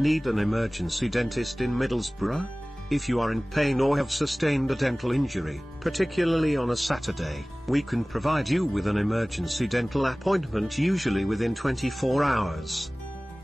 Need an emergency dentist in Middlesbrough? If you are in pain or have sustained a dental injury, particularly on a Saturday, we can provide you with an emergency dental appointment usually within 24 hours.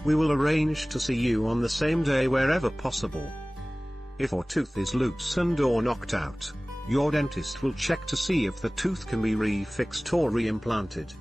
We will arrange to see you on the same day wherever possible. If your tooth is loosened or knocked out, your dentist will check to see if the tooth can be refixed or reimplanted.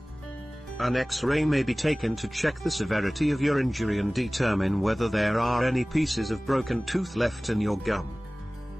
An X-ray may be taken to check the severity of your injury and determine whether there are any pieces of broken tooth left in your gum.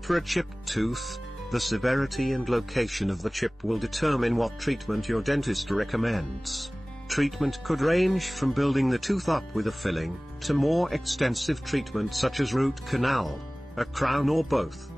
For a chipped tooth, the severity and location of the chip will determine what treatment your dentist recommends. Treatment could range from building the tooth up with a filling, to more extensive treatment such as root canal, a crown or both.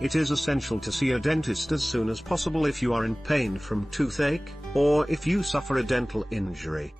It is essential to see a dentist as soon as possible if you are in pain from toothache, or if you suffer a dental injury.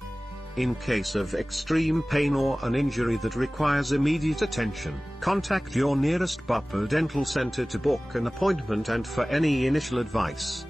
In case of extreme pain or an injury that requires immediate attention, contact your nearest Bupa Dental Center to book an appointment and for any initial advice.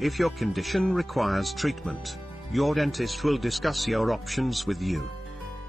If your condition requires treatment, your dentist will discuss your options with you.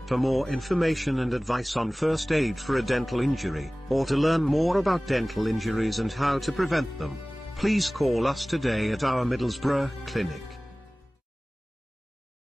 For more information and advice on first aid for a dental injury, or to learn more about dental injuries and how to prevent them, please call us today at our Middlesbrough clinic.